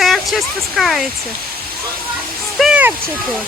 Степче спускається. Степчику.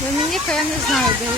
Домініка, я не знаю, де я.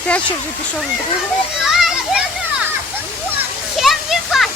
Степчик вже пішов в другу.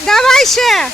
Давай ще.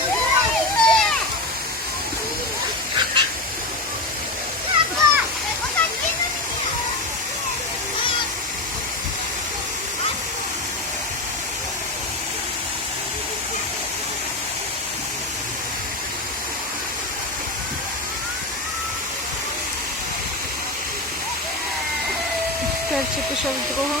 Степчик пішов в другу.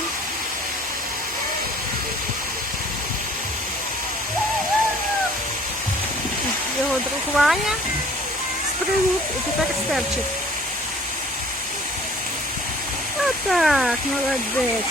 Його друкування спригнув і тепер степчик. Отак, молодець.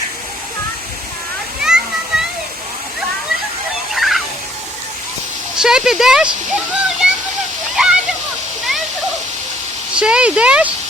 Ще підеш? Ще йдеш?